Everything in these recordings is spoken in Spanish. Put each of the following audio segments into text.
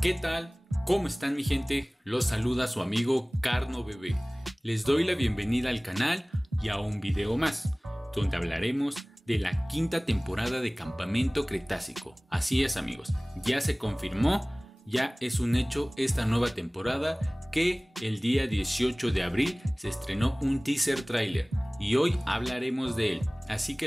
¿Qué tal? ¿Cómo están mi gente? Los saluda su amigo Carno Bebé. Les doy la bienvenida al canal y a un video más, donde hablaremos de la quinta temporada de Campamento Cretácico. Así es amigos, ya se confirmó, ya es un hecho esta nueva temporada que el día 18 de abril se estrenó un teaser trailer y hoy hablaremos de él. Así que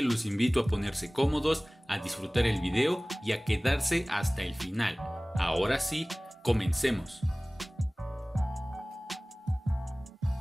los invito a ponerse cómodos, a disfrutar el video y a quedarse hasta el final. Ahora sí, comencemos.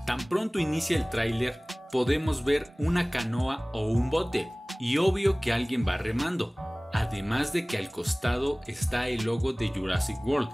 Tan pronto inicia el tráiler, podemos ver una canoa o un bote, y obvio que alguien va remando, además de que al costado está el logo de Jurassic World.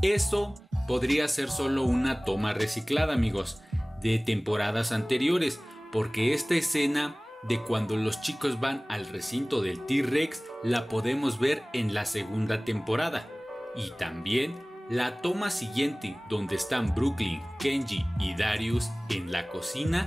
Eso podría ser solo una toma reciclada, amigos, de temporadas anteriores, porque esta escena de cuando los chicos van al recinto del T-Rex la podemos ver en la segunda temporada. Y también la toma siguiente donde están Brooklyn, Kenji y Darius en la cocina.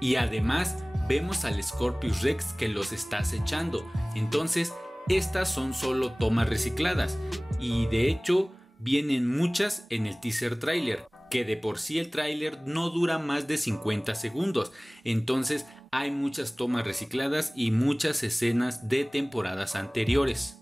Y además vemos al Scorpius Rex que los está acechando. Entonces, estas son solo tomas recicladas. Y de hecho, vienen muchas en el teaser trailer que de por sí el tráiler no dura más de 50 segundos. Entonces hay muchas tomas recicladas y muchas escenas de temporadas anteriores.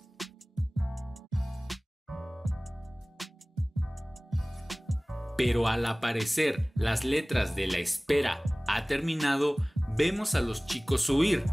Pero al aparecer las letras de la espera ha terminado, vemos a los chicos huir.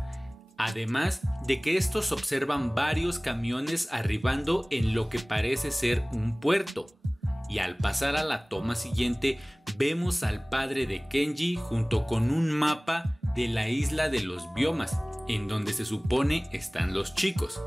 Además de que estos observan varios camiones arribando en lo que parece ser un puerto y al pasar a la toma siguiente vemos al padre de Kenji junto con un mapa de la isla de los biomas, en donde se supone están los chicos.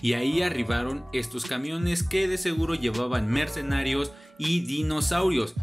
Y ahí arribaron estos camiones que de seguro llevaban mercenarios y dinosaurios,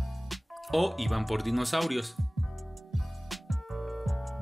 o iban por dinosaurios.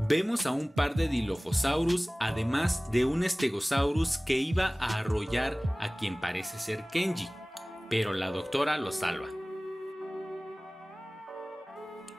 Vemos a un par de Dilophosaurus, además de un Stegosaurus que iba a arrollar a quien parece ser Kenji, pero la doctora lo salva.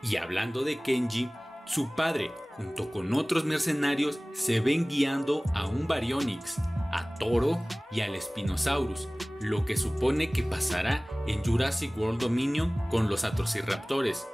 Y hablando de Kenji, su padre, junto con otros mercenarios, se ven guiando a un Baryonyx, a Toro y al Spinosaurus, lo que supone que pasará en Jurassic World Dominion con los Atrociraptores,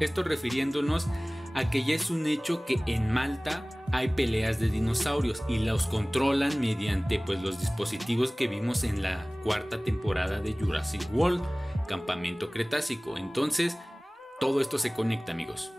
Esto refiriéndonos a que ya es un hecho que en Malta hay peleas de dinosaurios y los controlan mediante pues, los dispositivos que vimos en la cuarta temporada de Jurassic World, Campamento Cretácico. Entonces, todo esto se conecta amigos.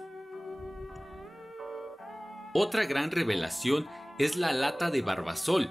Otra gran revelación es la lata de Barbasol,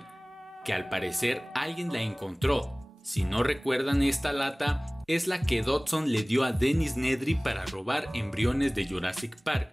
que al parecer alguien la encontró. Si no recuerdan esta lata, es la que Dodson le dio a Dennis Nedry para robar embriones de Jurassic Park,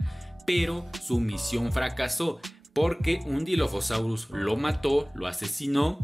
pero su misión fracasó porque un Dilophosaurus lo mató, lo asesinó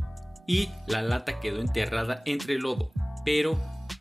y la lata quedó enterrada entre el lodo, pero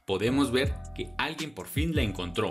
podemos ver que alguien por fin la encontró.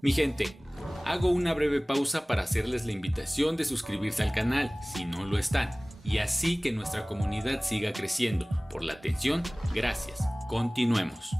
Mi gente, hago una breve pausa para hacerles la invitación de suscribirse al canal si no lo están y así que nuestra comunidad siga creciendo. Por la atención, gracias. Continuemos.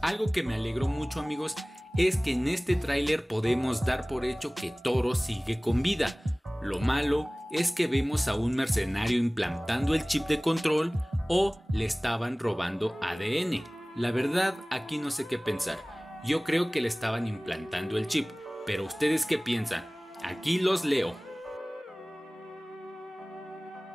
Algo que me alegró mucho amigos es que en este tráiler podemos dar por hecho que Toro sigue con vida. Lo malo es que vemos a un mercenario implantando el chip de control o le estaban robando ADN. La verdad aquí no sé qué pensar. Yo creo que le estaban implantando el chip, pero ustedes qué piensan? Aquí los leo.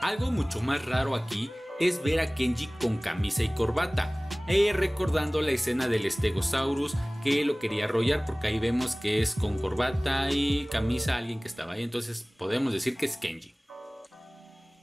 Algo mucho más raro aquí es ver a Kenji con camisa y corbata, eh, recordando la escena del Stegosaurus que lo quería arrollar porque ahí vemos que es con corbata y camisa alguien que estaba ahí, entonces podemos decir que es Kenji.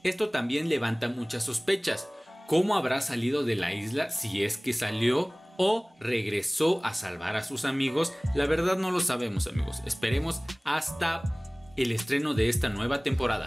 Esto también levanta muchas sospechas. ¿Cómo habrá salido de la isla si es que salió o regresó a salvar a sus amigos. La verdad no lo sabemos amigos. Esperemos hasta el estreno de esta nueva temporada.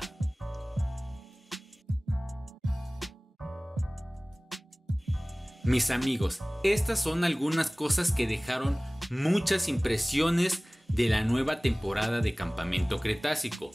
Mis amigos, estas son algunas cosas que dejaron muchas impresiones de la nueva temporada de Campamento Cretácico.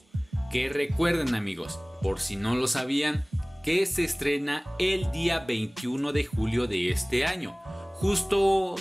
Que recuerden amigos, por si no lo sabían, que se estrena el día 21 de julio de este año justo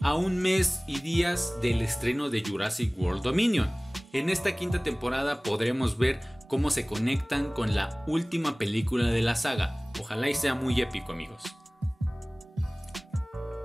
a un mes y días del estreno de Jurassic World Dominion. En esta quinta temporada podremos ver cómo se conectan con la última película de la saga. Ojalá y sea muy épico amigos.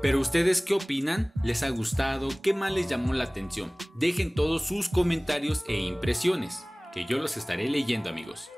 Pero ustedes qué opinan? ¿Les ha gustado? ¿Qué más les llamó la atención? Dejen todos sus comentarios e impresiones, que yo los estaré leyendo amigos.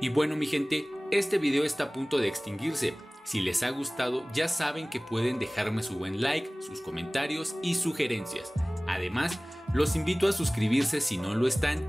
Y bueno mi gente, este video está a punto de extinguirse. Si les ha gustado ya saben que pueden dejarme su buen like, sus comentarios y sugerencias. Además, los invito a suscribirse si no lo están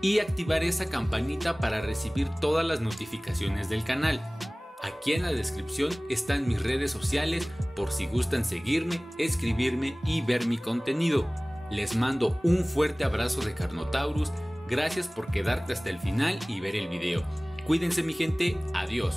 y activar esa campanita para recibir todas las notificaciones del canal. Aquí en la descripción están mis redes sociales por si gustan seguirme, escribirme y ver mi contenido. Les mando un fuerte abrazo de Carnotaurus, gracias por quedarte hasta el final y ver el video. Cuídense mi gente, adiós.